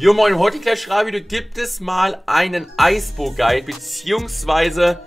Jo moin, heute Clash Video gibt es mal einen Eisbo-Guide, beziehungsweise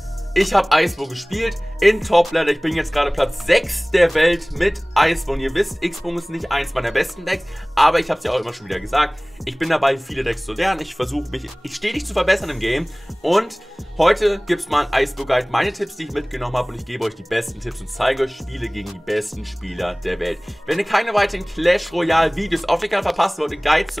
ich habe Eisbo gespielt in Top-Ladder. Ich bin jetzt gerade Platz 6 der Welt mit Eisbo. Und ihr wisst, X-Bogen ist nicht eins meiner besten Decks, aber ich habe es ja auch immer schon wieder gesagt. Ich bin dabei, viele Decks zu lernen. Ich versuche mich ich stetig zu verbessern im Game. Und heute gibt es mal ein Eisbo-Guide, meine Tipps, die ich mitgenommen habe. Und ich gebe euch die besten Tipps und zeige euch Spiele gegen die besten Spieler der Welt. Wenn ihr keine weiteren Clash Royale Videos auf den Kanal verpassen wollt, Guide zu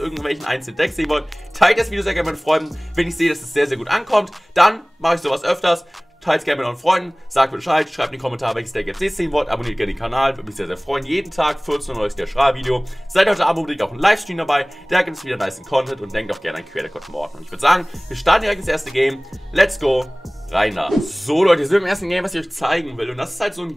irgendwelchen einzelnen Decks sehen wollt, teilt das Video sehr gerne mit Freunden. Wenn ich sehe, dass es sehr, sehr gut ankommt, dann mache ich sowas öfters. Teilt gerne mit euren Freunden, sagt Bescheid, schreibt in die Kommentare, welches Deck jetzt nicht sehen wollt, abonniert gerne den Kanal, würde mich sehr, sehr freuen. Jeden Tag 14 Uhr neues der Schra-Video. Seid heute Abend unbedingt auch ein Livestream dabei, da gibt es wieder nice Content und denkt auch gerne an Quercode Morten. Und ich würde sagen, wir starten direkt ins erste Game. Let's go! rein da. So Leute, wir sind im ersten Game, was ich euch zeigen will. Und das ist halt so ein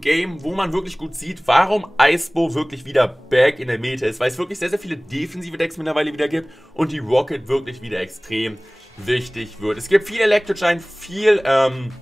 Game, wo man wirklich gut sieht, warum Icebo wirklich wieder back in der Meta ist. Weil es wirklich sehr, sehr viele defensive Decks mittlerweile wieder gibt und die Rocket wirklich wieder extrem wichtig wird. Es gibt viel Electroshine, viel, ähm,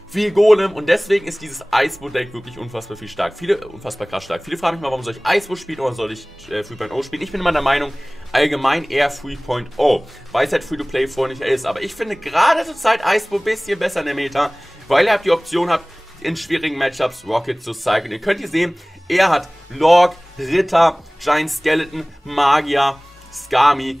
viel Golem und deswegen ist dieses Icebo-Deck wirklich unfassbar viel stark. Viele, unfassbar krass stark. Viele fragen mich mal, warum soll ich Icebo spielen oder soll ich äh, 3.0 spielen? Ich bin immer der Meinung, allgemein eher 3.0, weil es halt Free-to-Play freundlicher ist. Aber ich finde gerade zur Zeit Icebo ein bisschen besser in der Meta, weil ihr habt die Option habt, in schwierigen Matchups Rocket zu cyclen. Ihr könnt hier sehen, er hat Lorg, Ritter, Giant Skeleton, Magier, Skami.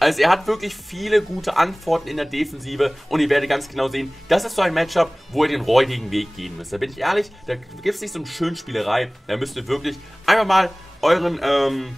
Also er hat wirklich viele gute Antworten in der Defensive und ihr werdet ganz genau sehen, das ist so ein Matchup, wo ihr den räudigen Weg gehen müsst. Da bin ich ehrlich, da gibt es nicht so eine Schönspielerei, da müsst ihr wirklich einfach mal euren ähm,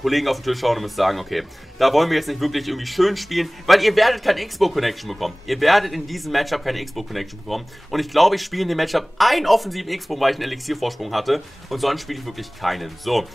Kollegen auf den Tisch schauen und müsst sagen, okay, da wollen wir jetzt nicht wirklich irgendwie schön spielen, weil ihr werdet keine X-Bow-Connection bekommen. Ihr werdet in diesem Matchup keine X-Bow-Connection bekommen. Und ich glaube, ich spiele in dem Matchup einen offensiven X-Bow, weil ich einen Elixier-Vorsprung hatte. Und sonst spiele ich wirklich keinen. So,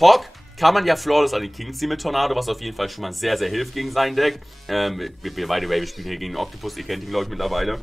Hawk kann man ja Flawless an die Kings ziehen mit Tornado, was auf jeden Fall schon mal sehr, sehr hilft gegen sein Deck. Ähm, wir, by the way, wir spielen hier gegen Octopus, ihr kennt ihn, glaube ich, mittlerweile.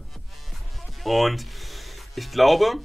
Und ich glaube,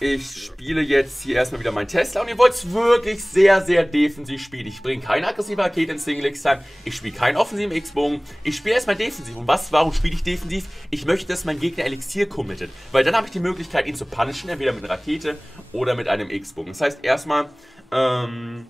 ich spiele jetzt hier erstmal wieder meinen Tesla und ihr wollt es wirklich sehr, sehr defensiv spielen. Ich bringe keine aggressive Rakete in Single X-Time, ich spiele keinen offensiven X-Bogen, ich spiele erstmal defensiv. Und was, warum spiele ich defensiv? Ich möchte, dass mein Gegner Elixier committet, weil dann habe ich die Möglichkeit, ihn zu punishen, entweder mit einer Rakete oder mit einem X-Bogen. Das heißt, erstmal, ähm,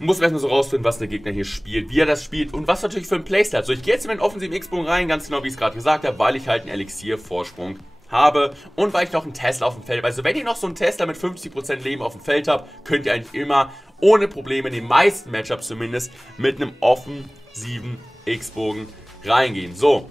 muss man erstmal so rausfinden, was der Gegner hier spielt, wie er das spielt und was natürlich für ein Playstyle hat. So, ich gehe jetzt in den offensiven X-Bogen rein, ganz genau wie ich es gerade gesagt habe, weil ich halt einen Elixier-Vorsprung habe und weil ich noch einen Tesla auf dem Feld habe. Also wenn ihr noch so einen Tesla mit 50% Leben auf dem Feld habt, könnt ihr eigentlich immer ohne Probleme in den meisten Matchups zumindest mit einem offensiven X-Bogen reingehen. So,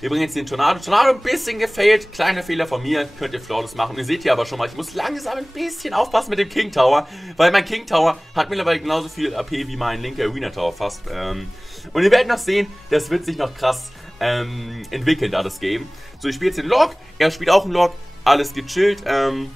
wir bringen jetzt den Tornado. Tornado ein bisschen gefailt. Kleiner Fehler von mir. Könnt ihr flawless machen. Ihr seht hier aber schon mal, ich muss langsam ein bisschen aufpassen mit dem King Tower. Weil mein King Tower hat mittlerweile genauso viel AP wie mein linker Arena Tower fast. Ähm, und ihr werdet noch sehen, das wird sich noch krass ähm, entwickeln, da das Game. So, ich spiele jetzt den Log. Er spielt auch einen Log. Alles gechillt. Ähm,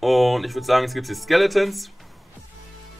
und ich würde sagen, jetzt gibt es hier Skeletons.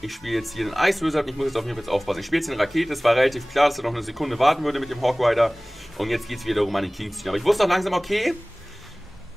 Ich spiele jetzt hier den Ice Wizard. Ich muss jetzt auf jeden Fall aufpassen. Ich spiele jetzt eine Rakete. Es war relativ klar, dass er noch eine Sekunde warten würde mit dem Hawk Rider. Und jetzt geht es wieder um einen King ziehen. Aber ich wusste auch langsam, okay,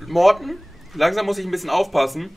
Morten, langsam muss ich ein bisschen aufpassen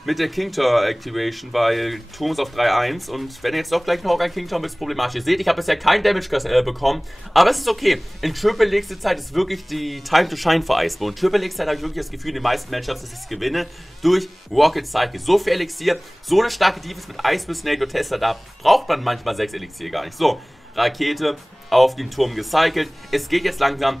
mit der King Tower Activation, weil Turm ist auf 3-1 und wenn jetzt doch gleich noch ein King Tower ist problematisch. Ihr seht, ich habe bisher keinen Damage äh, bekommen, aber es ist okay. In Triple nächste Zeit ist wirklich die Time to Shine für Iceborne. In Triple League Zeit habe ich wirklich das Gefühl, in den meisten Matchups, dass ich es gewinne durch Rocket Cycle. So viel Elixier, so eine starke Defense mit Ice Snake und Tester, da braucht man manchmal 6 Elixier gar nicht. So, Rakete auf den Turm gecycelt. Es geht jetzt langsam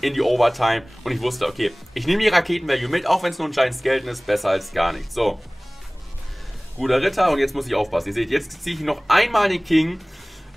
in die Overtime und ich wusste, okay, ich nehme die Raketenvalue mit, auch wenn es nur ein Giant Skeleton ist, besser als gar nicht. So, guter Ritter und jetzt muss ich aufpassen. Ihr seht, jetzt ziehe ich noch einmal den King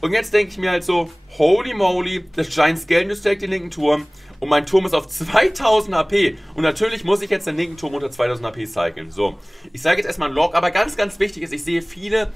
und jetzt denke ich mir halt so, holy moly, das Giant Skeleton direkt den linken Turm und mein Turm ist auf 2000 HP. Und natürlich muss ich jetzt den linken Turm unter 2000 HP cyclen. So, ich sage jetzt erstmal ein Log, aber ganz, ganz wichtig ist, ich sehe viele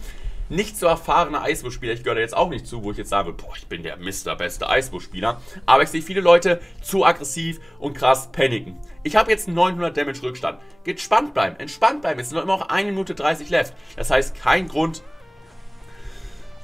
nicht so erfahrene Eisbo-Spieler, ich gehöre jetzt auch nicht zu, wo ich jetzt sage, boah, ich bin der Mr. beste Eisbo-Spieler, aber ich sehe viele Leute zu aggressiv und krass paniken. Ich habe jetzt 900 Damage Rückstand. Gespannt bleiben, entspannt bleiben, es sind noch immer noch 1 Minute 30 left. Das heißt, kein Grund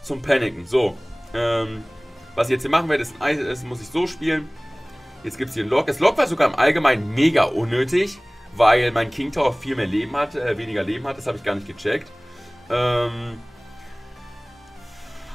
zum Paniken. So, ähm, was ich jetzt hier machen werde, ist, ein ist muss ich so spielen. Jetzt gibt es hier einen Lock. Das Lock war sogar im Allgemeinen mega unnötig, weil mein King Tower viel mehr Leben hatte, äh, weniger Leben hat. Das habe ich gar nicht gecheckt. Ähm,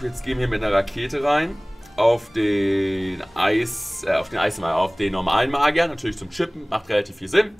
Jetzt gehen wir mit einer Rakete rein auf den Eis, äh, auf den Eismagier, auf den normalen Magier, natürlich zum Chippen, macht relativ viel Sinn.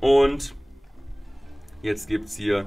Und jetzt gibt es hier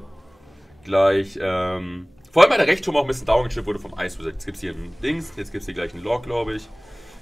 gleich ähm, Vor allem bei der Rechtturm auch ein bisschen downgeschippt wurde vom Eis. Jetzt gibt es hier ein Dings, jetzt gibt es hier gleich einen Log, glaube ich.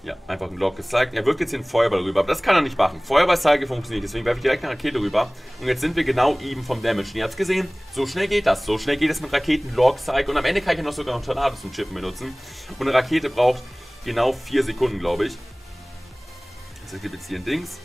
Ja, einfach einen Log gezeigt. Er wirkt jetzt den Feuerball rüber, aber das kann er nicht machen. Feuerball-Cycle funktioniert, deswegen werfe ich direkt eine Rakete rüber. Und jetzt sind wir genau eben vom Damage. Und ihr habt es gesehen, so schnell geht das. So schnell geht es mit Raketen, Log-Cycle. Und am Ende kann ich ja noch sogar noch Tornado zum Chippen benutzen. Und eine Rakete braucht genau 4 Sekunden, glaube ich. Jetzt gibt es hier ein Dings.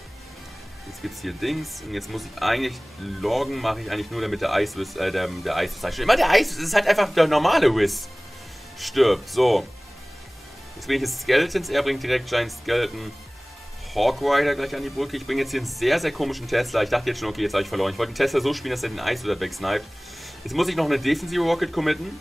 Jetzt gibt es hier Dings. Und jetzt muss ich eigentlich loggen, mache ich eigentlich nur, damit der Eis, äh, der, der Eis, immer der Eis, ist halt einfach der normale Wiss stirbt. So. Jetzt bringe ich jetzt Skeletons, er bringt direkt Giant Skeleton Hawk Rider gleich an die Brücke. Ich bringe jetzt hier einen sehr, sehr komischen Tesla. Ich dachte jetzt schon, okay, jetzt habe ich verloren. Ich wollte den Tesla so spielen, dass er den Eis wieder wegsniped. Jetzt muss ich noch eine Defensive Rocket committen.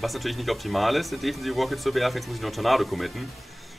Was natürlich nicht optimal ist, eine Defensive Rocket zu werfen. Jetzt muss ich noch Tornado committen.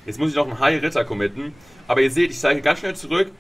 Jetzt muss ich noch einen High Ritter committen. Aber ihr seht, ich zeige ganz schnell zurück.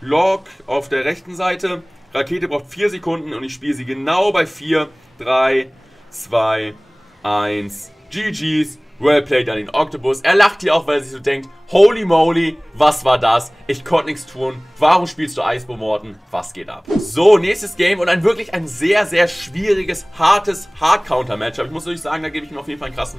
Log auf der rechten Seite. Rakete braucht 4 Sekunden und ich spiele sie genau bei 4, 3, 2, 1. GG's. Well played an den Octopus. Er lacht hier auch, weil er sich so denkt, holy moly, was war das? Ich konnte nichts tun. Warum spielst du Eisbo Morten? Was geht ab? So, nächstes Game und ein wirklich ein sehr, sehr schwieriges, hartes Hard-Counter-Matchup. Ich muss euch sagen, da gebe ich ihm auf jeden Fall einen krassen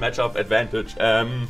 Matchup-Advantage. Ähm,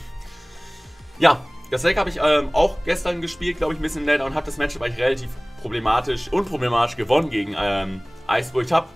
ja, das Deck habe ich ähm, auch gestern gespielt, glaube ich, ein bisschen netter und habe das Matchup eigentlich relativ problematisch, unproblematisch gewonnen gegen ähm, Eisburg. Ich habe,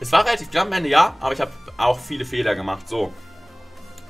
es war relativ knapp am Ende, ja, aber ich habe auch viele Fehler gemacht, so.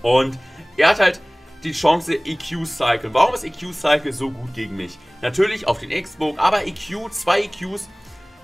Und er hat halt die Chance EQ-Cycle. Warum ist EQ-Cycle so gut gegen mich? Natürlich auf den X-Bogen, aber EQ, zwei EQs,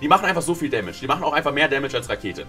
die machen einfach so viel Damage. Die machen auch einfach mehr Damage als Rakete.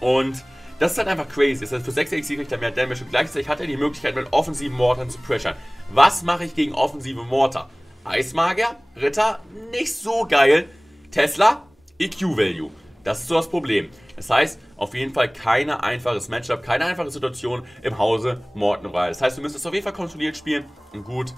Und das ist halt einfach crazy. Das heißt, für 6 XC kriegt er mehr Damage und gleichzeitig hat er die Möglichkeit, mit offensiven Mortern zu pressure. Was mache ich gegen offensive Mortar? Eismagier, Ritter, nicht so geil. Tesla, EQ-Value. Das ist so das Problem. Das heißt, auf jeden Fall kein einfaches Matchup, keine einfache Situation im Hause Morton Royal. Das heißt, wir müssen es auf jeden Fall kontrolliert spielen und gut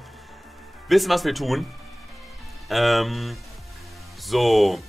wissen, was wir tun. Ähm, so.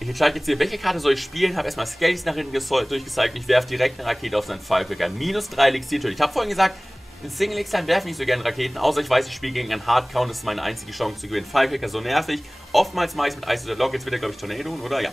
Ich entscheide jetzt hier, welche Karte soll ich spielen. Habe erstmal Skellies nach hinten durchgezeigt und ich werfe direkt eine Rakete auf seinen Fireficker. Minus 3 Elixir. Ich habe vorhin gesagt, in Single Elixir werfe ich nicht so gerne Raketen, außer ich weiß, ich spiele gegen einen Hardcount. Das ist meine einzige Chance zu gewinnen. Fireficker so nervig. Oftmals mache ich es mit Ice oder Lock. Jetzt wird er, glaube ich, Tornado, oder? Ja.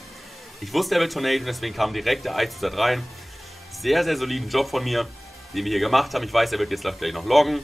Ich wusste, er wird Tornado, deswegen kam direkt der Wizard rein. Sehr, sehr soliden Job von mir, den wir hier gemacht haben. Ich weiß, er wird jetzt gleich noch loggen.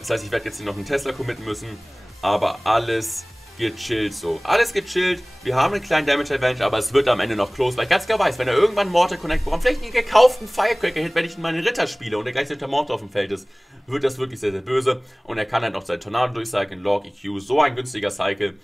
Das heißt, ich werde jetzt hier noch einen Tesla committen müssen. Aber alles gechillt so. Alles gechillt. Wir haben einen kleinen Damage Advantage, aber es wird am Ende noch close, weil ich ganz genau weiß, wenn er irgendwann Mortar Connect bekommt, vielleicht einen gekauften Firecracker-Hit, wenn ich meinen Ritter spiele und der gleichzeitig der Mortar auf dem Feld ist, wird das wirklich sehr, sehr böse. Und er kann dann noch seinen Tornado durchcyclen, Log, EQ, so ein günstiger Cycle.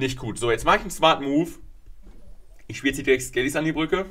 Nicht gut. So, jetzt mache ich einen Smart Move. Ich spiele jetzt direkt Skellies an die Brücke.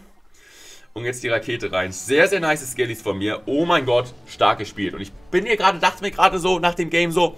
Und jetzt die Rakete rein. Sehr, sehr nice Skellies von mir. Oh mein Gott, stark gespielt. Und ich bin hier gerade, dachte mir gerade so nach dem Game so,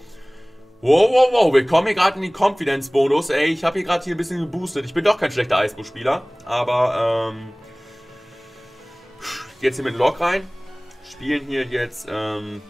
wow, wow, wow, wir kommen hier gerade in den Confidence-Bonus. Ey, ich habe hier gerade hier ein bisschen geboostet. Ich bin doch kein schlechter Eisbuch-Spieler. Aber, ähm, jetzt hier mit Lock rein. Spielen hier jetzt, ähm,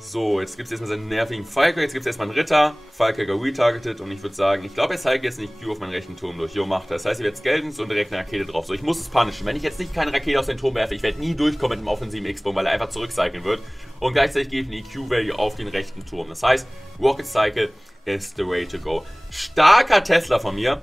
so, jetzt gibt es erstmal seinen nervigen Firecracker, jetzt gibt es erstmal einen Ritter, Firecracker retargeted und ich würde sagen, ich glaube, er zeigt jetzt nicht Q auf meinen rechten Turm durch. Jo, macht das. Das heißt, ich werde Skeletons und direkt eine Rakete drauf. So, ich muss es punishen. Wenn ich jetzt nicht keine Rakete aus dem Turm werfe, ich werde nie durchkommen mit dem offensiven X-Boom, weil er einfach zurückcyclen wird. Und gleichzeitig gebe ich einen EQ-Value auf den rechten Turm. Das heißt, Rocket Cycle is the way to go. Starker Tesla von mir.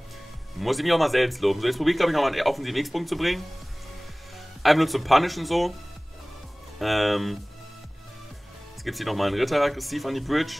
Muss ich mich auch mal selbst loben. So, jetzt probiere ich, glaube ich, nochmal einen offensiven X-Punkt zu bringen. Einfach nur zum Punishen so. Ähm, gibt es hier nochmal einen Ritter aggressiv an die Bridge.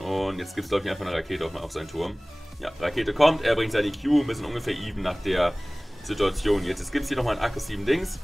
Und jetzt gibt es, glaube ich, einfach eine Rakete auf, auf seinen Turm. Ja, Rakete kommt, er bringt seine Q, ein bisschen ungefähr even nach der Situation jetzt. Jetzt gibt es hier nochmal einen aggressiven Dings.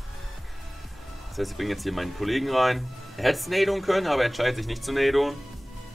Das heißt, ich bringe jetzt hier meinen Kollegen rein. Er hätte es nadoen können, aber er entscheidet sich nicht zu nadoen.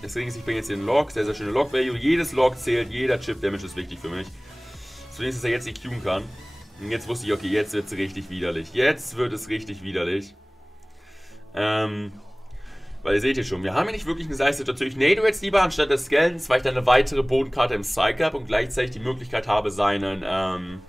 Deswegen, ich bringe jetzt hier einen Log, sehr, sehr schöne Log-Value. Jedes Log zählt, jeder Chip-Damage ist wichtig für mich. Zunächst, dass er jetzt EQen kann. Und jetzt wusste ich, okay, jetzt wird es richtig widerlich. Jetzt wird es richtig widerlich. Ähm, weil ihr seht hier schon, wir haben hier nicht wirklich eine Size-Situation. Ich nade jetzt lieber anstatt des Skeletons, weil ich dann eine weitere Bodenkarte im Cycle habe und gleichzeitig die Möglichkeit habe, seinen ähm,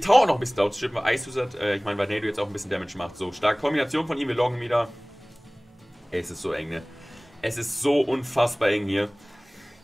Tower noch ein bisschen down zu schippen, weil Ice Wizard, äh, ich meine, weil Nado jetzt auch ein bisschen Damage macht. So, starke Kombination von ihm, wir loggen wieder. Es ist so eng, ne? Es ist so unfassbar eng hier.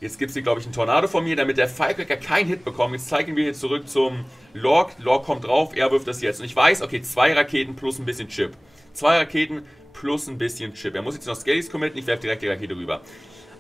Jetzt gibt es hier, glaube ich, einen Tornado von mir, damit der Firecracker keinen Hit bekommt. Jetzt zeigen wir hier zurück zum Log. Log kommt drauf, er wirft das jetzt. Und ich weiß, okay, zwei Raketen plus ein bisschen Chip. Zwei Raketen plus ein bisschen Chip. Er muss jetzt noch Skellies committen, ich werfe direkt die Rakete rüber.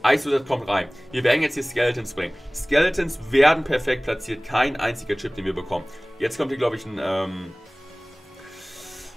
Ice Wizard kommt rein. Wir werden jetzt hier Skeletons bringen. Skeletons werden perfekt platziert. Kein einziger Chip, den wir bekommen. Jetzt kommt hier, glaube ich, ein... Ähm,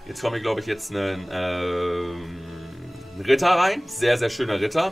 jetzt kommt hier, glaube ich, jetzt ein, ähm, Ritter rein. Sehr, sehr schöner Ritter.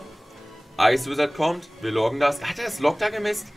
Ice Wizard kommt. Wir loggen das. Hat er das Log da gemisst?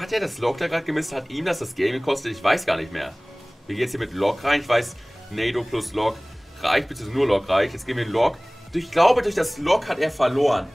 Hat er das Log da gerade gemisst? Hat ihm das das Game gekostet? Ich weiß gar nicht mehr. Wir gehen jetzt hier mit Log rein. Ich weiß, Nado plus Log reicht, beziehungsweise nur Log reicht. Jetzt gehen wir in Log. Ich glaube, durch das Log hat er verloren.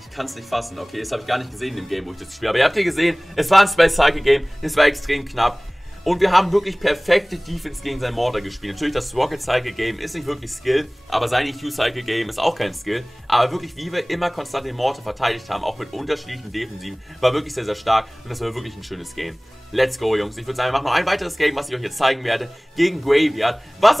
Ich kann es nicht fassen. Okay, das habe ich gar nicht gesehen in dem Game, wo ich das spiele. Aber ihr habt hier gesehen, es war ein Space Cycle Game. Es war extrem knapp. Und wir haben wirklich perfekte Defense gegen seinen Mortar gespielt. Natürlich, das Rocket Cycle Game ist nicht wirklich Skill, aber sein EQ Cycle Game ist auch kein Skill. Aber wirklich, wie wir immer konstant den Mortar verteidigt haben, auch mit unterschiedlichen Defensiven, war wirklich sehr, sehr stark. Und das war wirklich ein schönes Game. Let's go, Jungs. Ich würde sagen, wir machen noch ein weiteres Game, was ich euch jetzt zeigen werde, gegen Graveyard. Was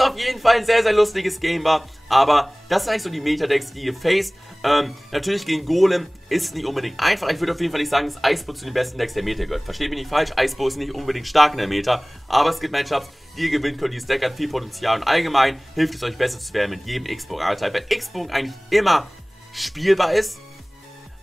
auf jeden Fall ein sehr, sehr lustiges Game war. Aber das sind eigentlich so die Meta-Decks, die ihr faced. Ähm, natürlich gegen Golem ist nicht unbedingt einfach. Ich würde auf jeden Fall nicht sagen, dass Icebo zu den besten Decks der Meta gehört. Versteht mich nicht falsch, Icebo ist nicht unbedingt stark in der Meta. Aber es gibt Matchups, die ihr gewinnen könnt. Dieses Deck hat viel Potenzial und allgemein hilft es euch besser zu werden mit jedem X-Bogen-Type. Weil X-Bogen eigentlich immer spielbar ist.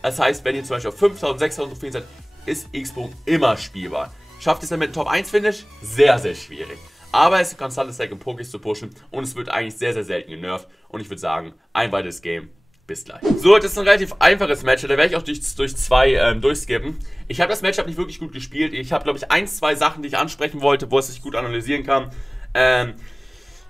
Das heißt, wenn ihr zum Beispiel auf 5000, 6000 Trophäen seid, ist X-Bogen immer spielbar. Schafft es dann mit einem Top-1-Finish? Sehr, sehr schwierig. Aber es ist ein konstantes Deck, um Pokés zu pushen und es wird eigentlich sehr, sehr selten genervt. Und ich würde sagen, ein weiteres Game. Bis gleich. So, das ist ein relativ einfaches Matchup. Da werde ich auch durch, durch zwei ähm, durchskippen. Ich habe das Matchup nicht wirklich gut gespielt. Ich habe, glaube ich, ein, zwei Sachen, die ich ansprechen wollte, wo es sich gut analysieren kann. Ähm,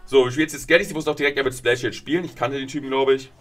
so, ich spiele jetzt Skellies. Ich wusste auch direkt, er wird Splash jetzt spielen. Ich kannte den Typen, glaube ich.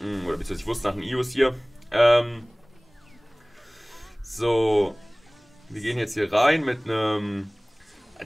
Hm, oder beziehungsweise ich wusste nach dem IOS hier. Ähm, so, wir gehen jetzt hier rein mit einem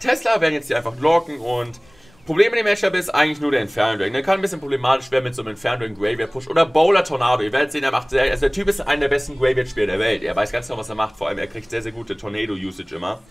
Tesla, werden jetzt hier einfach locken und Problem mit dem Matchup ist eigentlich nur der Inferno Dragon. Der kann ein bisschen problematisch werden mit so einem Inferno Dragon Graveyard Push oder Bowler Tornado. Ihr werdet sehen, er macht sehr, also der Typ ist einer der besten Graveyard Spieler der Welt. Er weiß ganz genau, was er macht. Vor allem, er kriegt sehr, sehr gute Tornado Usage immer.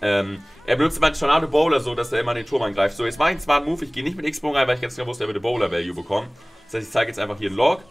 Ähm, er benutzt immer Tornado Bowler so, dass er immer den Turm angreift. So, jetzt mache ich einen Smart Move. Ich gehe nicht mit X-Bogen rein, weil ich ganz genau wusste, er würde Bowler Value bekommen. Das heißt, ich zeige jetzt einfach hier einen Log.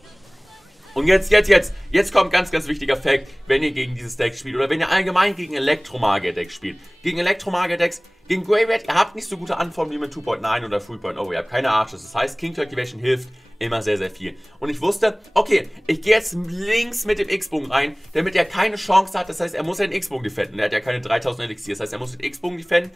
Und jetzt, jetzt, jetzt, jetzt kommt ganz, ganz wichtiger Fact, wenn ihr gegen dieses Deck spielt oder wenn ihr allgemein gegen Elektromagier-Decks spielt. Gegen Elektromagier-Decks, gegen Graveyard, ihr habt nicht so gute Anformen wie mit 2.9 oder 3.0, ihr habt keine Arches. Das heißt, King Activation hilft immer sehr, sehr viel. Und ich wusste, okay, ich gehe jetzt links mit dem X-Bogen rein, damit er keine Chance hat. Das heißt, er muss ja den X-Bogen defenden. Er hat ja keine 3000 Elixier. Das heißt, er muss den X-Bogen defenden.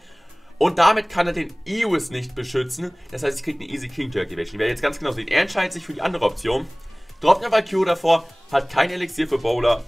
Und damit kann er den Eos nicht beschützen. Das heißt, ich kriege eine easy King Activation. Ich werde jetzt ganz genau sehen. Er entscheidet sich für die andere Option. Droppt eine Valkyrie davor, hat kein Elixier für Bowler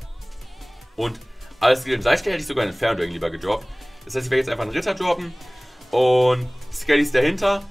und alles geht. Seitstelle hätte ich sogar einen Ferndragon lieber gedroppt. Das heißt, ich werde jetzt einfach einen Ritter droppen und Skelly ist dahinter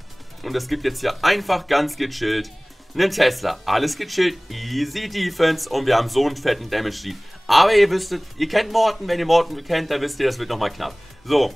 und es gibt jetzt hier einfach ganz gechillt einen Tesla. Alles gechillt, easy Defense und wir haben so einen fetten Damage Lead. Aber ihr wüsstet, ihr kennt Morten, wenn ihr Morten kennt, dann wisst ihr, das wird nochmal knapp. So,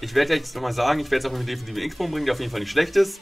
ich werde jetzt nochmal sagen, ich werde jetzt auch einen defensiven X-Punkt bringen, der auf jeden Fall nicht schlecht ist.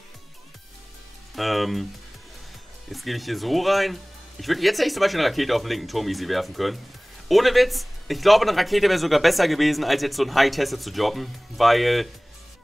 Ähm, jetzt gehe ich hier so rein. Ich würde jetzt hätte ich zum Beispiel eine Rakete auf den linken Turm easy werfen können. Ohne Witz, ich glaube, eine Rakete wäre sogar besser gewesen, als jetzt so ein High-Tester zu jobben, weil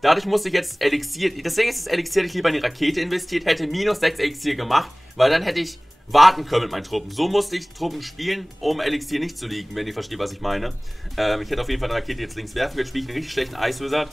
dadurch musste ich jetzt Elixier, deswegen ist das Elixier, ich lieber in die Rakete investiert, hätte minus 6 Elixier gemacht, weil dann hätte ich warten können mit meinen Truppen. So musste ich Truppen spielen, um Elixier nicht zu liegen, wenn ihr versteht, was ich meine. Ähm, ich hätte auf jeden Fall eine Rakete jetzt links werfen können, spiele ich einen richtig schlechten Ice Wizard.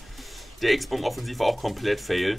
Der X-Bogen offensiv war auch komplett fail.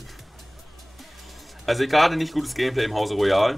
Also gerade nicht gutes Gameplay im Hause Royal.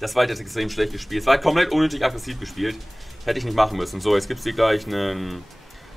Das war halt jetzt extrem schlecht gespielt. Es war halt komplett unnötig aggressiv gespielt. Hätte ich nicht machen müssen. So, jetzt gibt es hier gleich einen,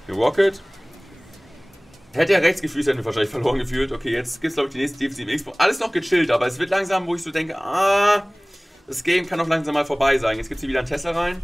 einen Rocket. Hätte er rechts gefühlt, hätten wir wahrscheinlich verloren gefühlt. Okay, jetzt gibt es, glaube ich, die nächste Defensive X. Alles noch gechillt, aber es wird langsam, wo ich so denke, ah, das Game kann doch langsam mal vorbei sein. Jetzt gibt es hier wieder einen Tesla rein.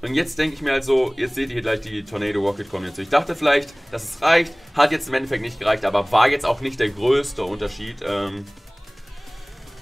Und jetzt denke ich mir halt so, jetzt seht ihr hier gleich die Tornado Rocket kommen. Ich dachte vielleicht, dass es reicht. Hat jetzt im Endeffekt nicht gereicht, aber war jetzt auch nicht der größte Unterschied, ähm,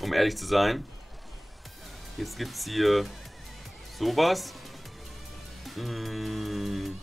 um ehrlich zu sein. Jetzt gibt es hier sowas. Hm.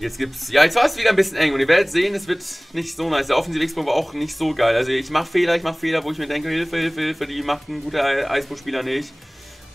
Jetzt gibt's. Ja, jetzt war es wieder ein bisschen eng und ihr werdet sehen, es wird nicht so nice. Der offensive x war auch nicht so geil. Also ich mache Fehler, ich mache Fehler, wo ich mir denke, Hilfe, Hilfe, Hilfe, die macht ein guter Eisbo-Spieler nicht.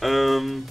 Ähm.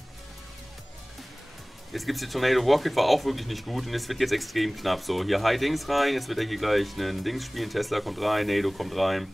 Jetzt gibt es hier Tornado Rocket, war auch wirklich nicht gut und es wird jetzt extrem knapp. So, hier High Dings rein, jetzt wird er hier gleich einen Dings spielen, Tesla kommt rein, Nado kommt rein.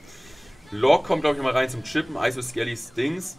Log kommt, glaube ich, mal rein zum Chippen, ISO Skelly Dings.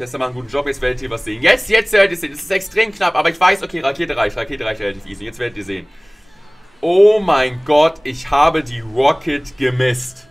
Tester macht einen guten Job, jetzt werdet ihr was sehen. Jetzt, jetzt werdet ihr sehen. Es ist extrem knapp, aber ich weiß, okay, Rakete reicht. Rakete reicht relativ easy. Jetzt werdet ihr sehen. Oh mein Gott, ich habe die Rocket gemisst.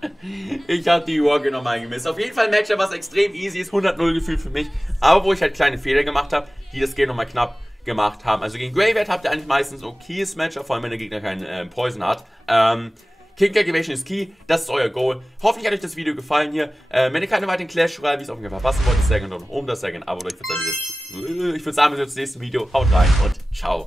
ich habe die War nochmal gemisst. Auf jeden Fall ein Matchup, was extrem easy ist. 100-0 Gefühl für mich. Aber wo ich halt kleine Fehler gemacht habe, die das Game nochmal knapp gemacht haben. Also gegen Graveyard habt ihr eigentlich meistens okayes Matchup, vor allem wenn der Gegner keinen äh, Poison hat. Ähm, King Activation ist key, das ist euer Goal. Hoffentlich hat euch das Video gefallen hier. Äh, wenn ihr keine weiteren Clash schreibt, wie es auf jeden Fall verpassen wollt, sehr gerne noch oben, das sehr gerne ein Abo. Ich würde sagen, wir sehen uns im nächsten Video. Haut rein und ciao.